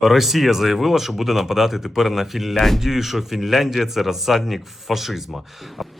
Росія заявила, що буде нападати тепер на Фінляндію, і що Фінляндія це розсадник фашизму.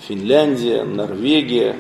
Фінляндія, Норвегія,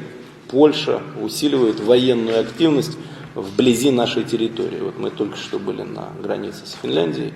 Польща усилюють воєнну активність вблизі нашої території. От ми только що були на границі з Фінляндією.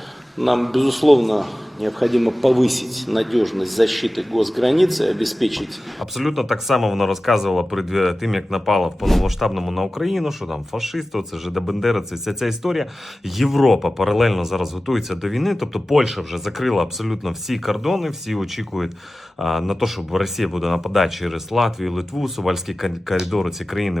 Нам, безусловно, необходимо повысить надежность защиты госграницы, обеспечить Абсолютно так само вона розказувала перед е, тим, як напала в повномасштабному на Україну, що там фашисти, це ж Бендера, це ця історія. Європа паралельно зараз готується до війни. Тобто Польща вже закрила абсолютно всі кордони, всі очікують а, на те, що Росія буде нападати через Латвію, Литву, Сувальські кон- коридори, ці країни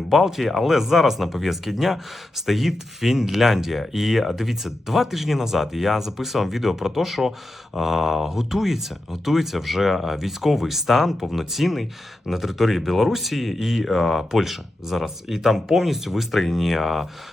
Балтії. Але зараз на пов'язці дня стоїть Фінляндія. І а, дивіться, два тижні назад я записував відео про те, що а, готується, готується вже військовий стан повноцінний на території Білорусі і Польщі зараз. І там повністю вистроєні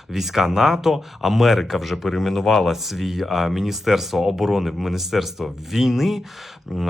війська НАТО. Америка вже перейменувала свій міністерство оборони в міністерство війни.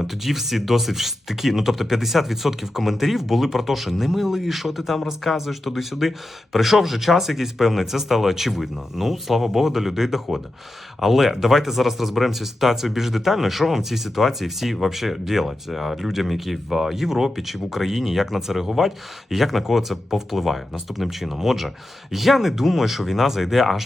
Тоді всі досить такі, ну тобто 50% коментарів були про те, що не милий, що ти там розказуєш туди-сюди. Прийшов вже час якийсь певний, це стало очевидно. Ну, слава Богу, до людей доходить. Але давайте зараз розберемося з ситуацією більш детально, і що вам в цій ситуації всі вообще делать людям, які в Європі чи в Україні, як на це реагувати і як на кого це повпливає наступним чином. Отже, я не думаю, що війна зайде аж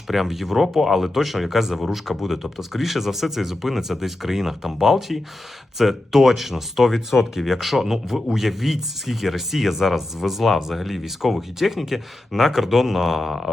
прямо в Європу, але точно якась заворушка буде. Тобто, скоріше за все, це зупиниться десь в країнах там Балтії. Це точно 100%. Якщо ну ви уявіть, скільки Росія зараз звезла взагалі військових і техніки на кордон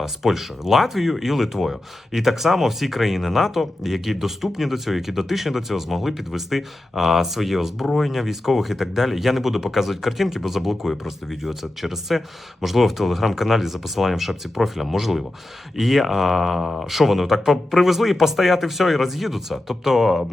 з Польщею, Латвією і Литвою. І так само всі країни НАТО, які доступні до цього, які дотичні до цього, змогли підвести а, своє озброєння військових і так далі. Я не буду показувати картинки, бо заблокую просто відео це через це. Можливо, в телеграм-каналі за посиланням в шапці профіля, можливо. І а, що вони так привезли і постояти все і роз'їдуться. Тобто.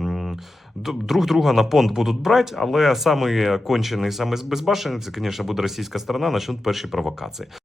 Друг друга на понт будуть брати, але самий кончений, самий безбашений, це, звісно, буде російська сторона, почнуть перші провокації.